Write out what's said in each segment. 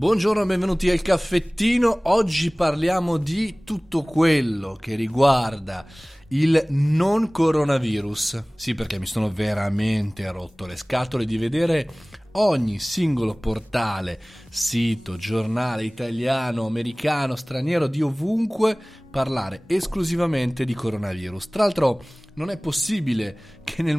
Buongiorno e benvenuti al caffettino. Oggi parliamo di tutto quello che riguarda il non coronavirus. Sì, perché mi sono veramente rotto le scatole di vedere ogni singolo portale, sito, giornale italiano, americano, straniero, di ovunque parlare esclusivamente di coronavirus. Tra l'altro non è possibile che nel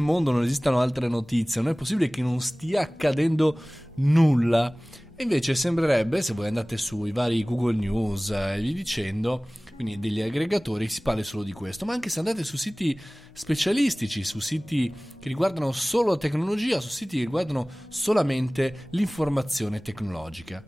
mondo non esistano altre notizie, non è possibile che non stia accadendo nulla invece sembrerebbe, se voi andate sui vari Google News e vi dicendo, quindi degli aggregatori, si parli solo di questo, ma anche se andate su siti specialistici, su siti che riguardano solo la tecnologia, su siti che riguardano solamente l'informazione tecnologica.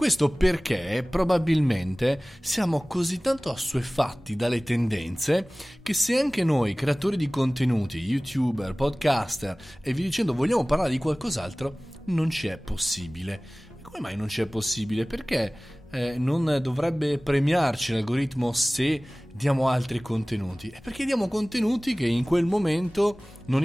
Questo perché probabilmente siamo così tanto assuefatti dalle tendenze che se anche noi, creatori di contenuti, youtuber, podcaster e vi dicendo vogliamo parlare di qualcos'altro, non ci è possibile. Come mai non ci è possibile? Perché eh, non dovrebbe premiarci l'algoritmo se diamo altri contenuti? È perché diamo contenuti che in quel momento non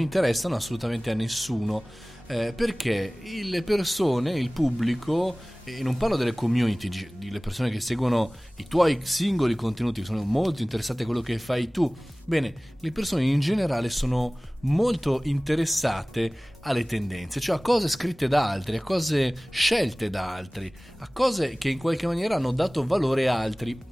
interessano assolutamente a nessuno. Eh, perché le persone, il pubblico, e non parlo delle community, delle persone che seguono i tuoi singoli contenuti, sono molto interessate a quello che fai tu, bene, le persone in generale sono molto interessate alle tendenze, cioè a cose scritte da altri, a cose scelte da altri, a cose che in qualche maniera hanno dato valore a altri.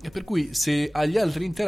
E per cui se agli altri interessa,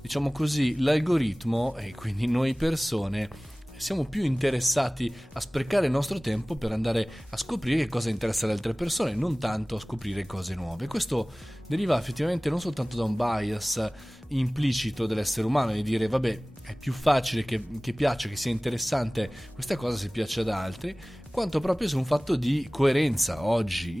diciamo così, l'algoritmo e quindi noi persone siamo più interessati a sprecare il nostro tempo per andare a scoprire che cosa interessa alle altre persone, non tanto a scoprire cose nuove. Questo deriva effettivamente non soltanto da un bias implicito dell'essere umano, di dire vabbè è più facile che, che piaccia, che sia interessante questa cosa se piace ad altri, quanto proprio su un fatto di coerenza. Oggi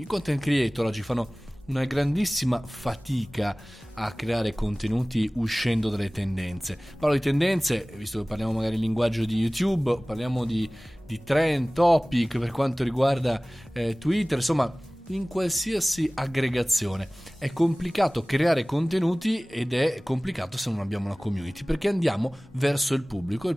i content creator oggi fanno una grandissima fatica a creare contenuti uscendo dalle tendenze. Parlo di tendenze, visto che parliamo magari in linguaggio di YouTube, parliamo di, di trend, topic per quanto riguarda eh, Twitter, insomma in qualsiasi aggregazione. È complicato creare contenuti ed è complicato se non abbiamo una community perché andiamo verso il pubblico e il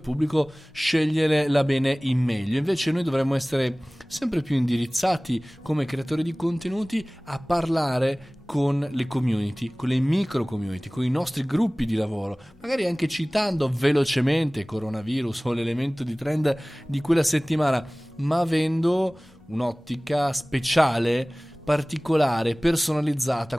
pubblico sceglie la bene in meglio. Invece noi dovremmo essere sempre più indirizzati come creatori di contenuti a parlare con le community, con le micro community, con i nostri gruppi di lavoro, magari anche citando velocemente coronavirus o l'elemento di trend di quella settimana, ma avendo un'ottica speciale, particolare, personalizzata,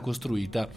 costruita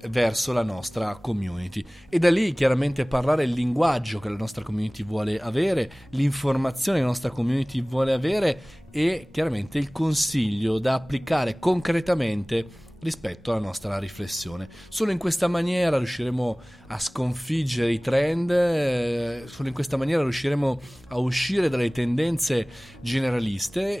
verso la nostra community. E da lì chiaramente parlare il linguaggio che la nostra community vuole avere, l'informazione che la nostra community vuole avere e chiaramente il consiglio da applicare concretamente rispetto alla nostra riflessione. Solo in questa maniera riusciremo a sconfiggere i trend, eh, solo in questa maniera riusciremo a uscire dalle tendenze generaliste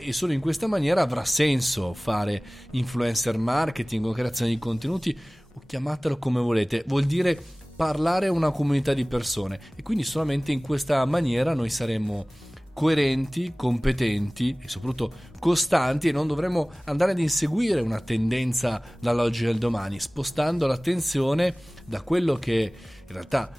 e solo in questa maniera avrà senso fare influencer marketing o creazione di contenuti o chiamatelo come volete. Vuol dire parlare a una comunità di persone e quindi solamente in questa maniera noi saremo coerenti, competenti e soprattutto costanti e non dovremmo andare ad inseguire una tendenza dall'oggi al domani, spostando l'attenzione da quello che in realtà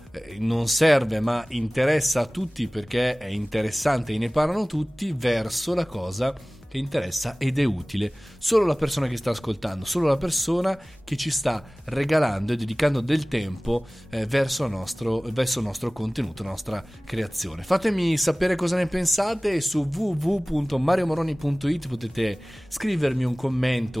eh, non serve ma interessa a tutti perché è interessante e ne parlano tutti verso la cosa che interessa ed è utile solo la persona che sta ascoltando, solo la persona che ci sta regalando e dedicando del tempo eh, verso, il nostro, verso il nostro contenuto, la nostra creazione. Fatemi sapere cosa ne pensate su www.mariomoroni.it potete scrivermi un commento,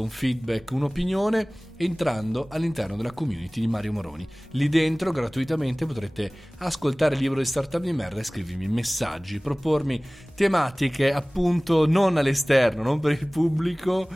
un feedback, un'opinione entrando all'interno della community di Mario Moroni. Lì dentro gratuitamente potrete ascoltare il libro di startup di merda e scrivermi messaggi, propormi tematiche appunto non all'esterno, non per il pubblico,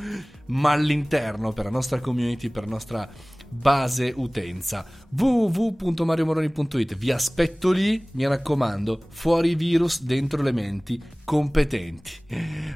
ma all'interno per la nostra community, per la nostra base utenza. www.mariomoroni.it vi aspetto lì mi raccomando fuori virus dentro le menti competenti.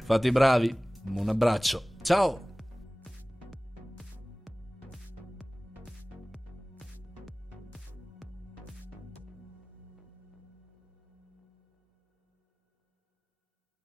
Fate i bravi un abbraccio ciao